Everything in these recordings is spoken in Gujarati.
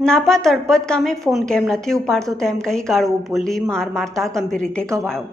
નાપા તળપત ગામે ફોન કેમ નથી ઉપાડતો તેમ કહી ગાળો બોલી માર મારતા ગંભીર રીતે ઘવાયો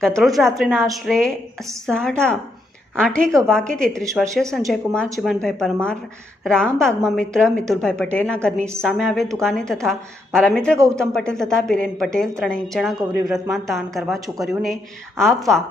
ગતરોજ રાત્રિના આશરે સાડા આઠેક વાગે તેત્રીસ વર્ષીય સંજયકુમાર ચિમનભાઈ પરમાર, રામબાગમાં મિત્ર મિતુલભાઈ પટેલના ઘરની સામે આવેલ દુકાને તથા મારા મિત્ર ગૌતમ પટેલ તથા બિરેન પટેલ ત્રણેય જણા ગૌરી વ્રતમાં દાન કરવા છોકરીઓને આપવા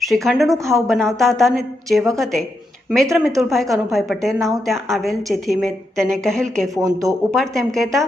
શ્રીખંડનું ખાવું બનાવતા હતા અને જે વખતે મિત્ર મિતુલભાઈ કનુભાઈ પટેલ નાઓ ત્યાં આવેલ, જેથી મેં તેને કહેલ કે ફોન તો ઉપાડ તેમ કહેતા.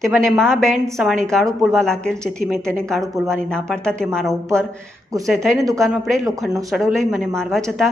તે મને મા બેન સવાણી ગાળું પુલવા લાગેલ, જેથી મેં તેને ગાળું પૂલવાની ના પાડતા. તે મારા ઉપર ગુસ્સે થઈને દુકાનમાં પડે, લોખંડનો સડો લઈ મને મારવા જતા.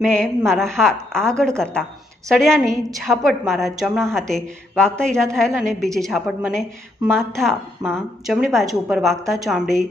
મેં મારા હાથ આગળ કરતા. સળિયાની ઝાપટ મારા જમણા હાથે વાગતા ઈજા થયેલ અને બીજી ઝાપટ મને માથામાં જમણી બાજુ ઉપર વાગતા ચામડી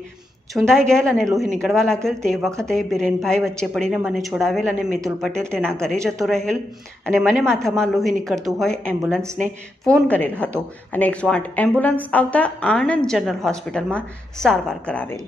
છૂંદાઈ ગયેલ અને લોહી નીકળવા લાગેલ તે વખતે બિરેનભાઈ વચ્ચે પડીને મને છોડાવેલ અને મિતુલ પટેલ તેના ઘરે જતો રહેલ અને મને માથામાં લોહી નીકળતું હોય એમ્બ્યુલન્સને ફોન કરેલ હતો અને એકસો આઠ એમ્બ્યુલન્સ આવતા આણંદ જનરલ હોસ્પિટલમાં સારવાર કરાવેલ.